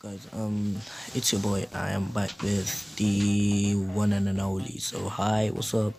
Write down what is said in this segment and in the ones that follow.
guys? Um it's your boy i am back with the one and only. So hi what's up?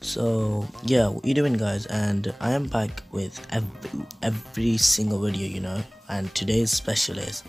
So yeah what you doing guys? And i am back with every, every single video you know? And today's special is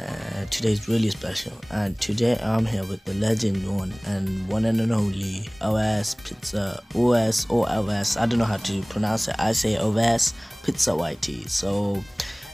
uh, today's really special. And today i'm here with the legend one and one and only os pizza os or os i don't know how to pronounce it. I say os pizza yt so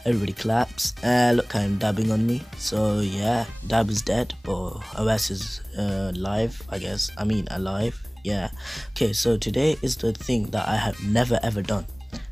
everybody claps. Uh look i'm dabbing on me. So yeah dab is dead but os is uh live i guess. I mean alive yeah. Okay so today is the thing that i have never ever done.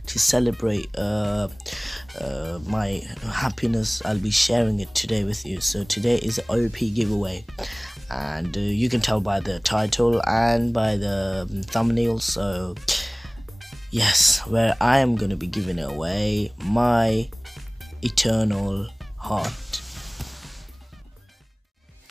To celebrate uh, uh, my happiness i'll be sharing it today with you. So today is op giveaway. And uh, you can tell by the title and by the um, thumbnail. So yes where i am going to be giving away my eternal heart.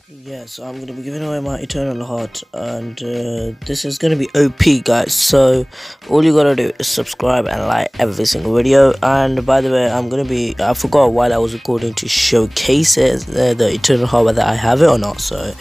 Yeah, so I'm gonna be giving away my eternal heart, and uh, this is gonna be OP, guys. So all you gotta do is subscribe and like every single video. And by the way, I'm gonna be I forgot while I was recording to showcase it, the eternal heart whether I have it or not. So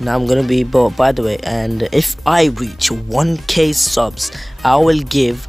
now I'm gonna be. But by the way, and if I reach 1k subs, I will give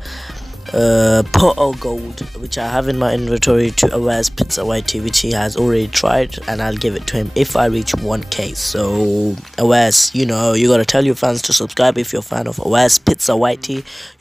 uh, Porto Gold, which I have in my inventory to Awaz Pizza YT, which he has already tried, and I'll give it to him if I reach 1k. So, Awaz, you know, you gotta tell your fans to subscribe if you're a fan of Awaz Pizza YT.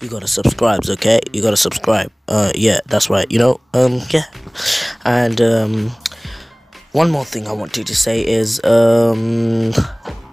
You gotta subscribe, okay? You gotta subscribe. Uh, yeah, that's right. You know, um, yeah, and um, one more thing I wanted to say is um,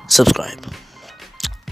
subscribe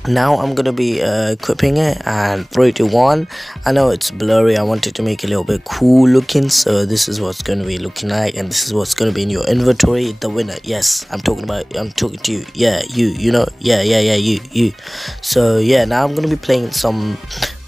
now i'm gonna be uh, equipping it and 3 to 1 i know it's blurry. I wanted to make it a little bit cool looking so this is what's gonna be looking like and this is what's gonna be in your inventory. The winner yes. I'm talking about i'm talking to you. Yeah you you know. Yeah yeah yeah you you. So yeah now i'm gonna be playing some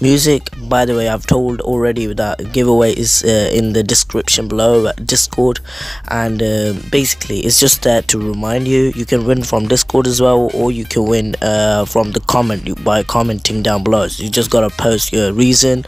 music by the way i've told already that giveaway is uh, in the description below discord. And uh, basically it's just there to remind you. You can win from discord as well or you can win uh, from the comment by commenting down below. So you just gotta post your reason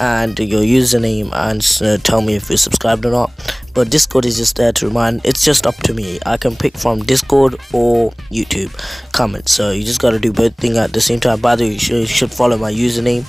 and your username and uh, tell me if you're subscribed or not but discord is just there to remind it's just up to me. I can pick from discord or youtube comments. So you just gotta do both things at the same time. By the way you should, you should follow my username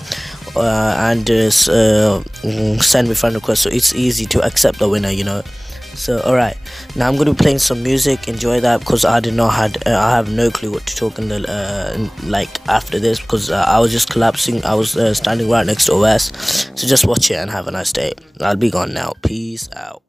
uh, and uh, mm, send me friend request so it's easy to accept the winner you know. So all right now i'm gonna be playing some music. Enjoy that because i did not had uh, i have no clue what to talk in the uh, like after this because uh, i was just collapsing. I was uh, standing right next to os so just watch it and have a nice day. I'll be gone now. Peace out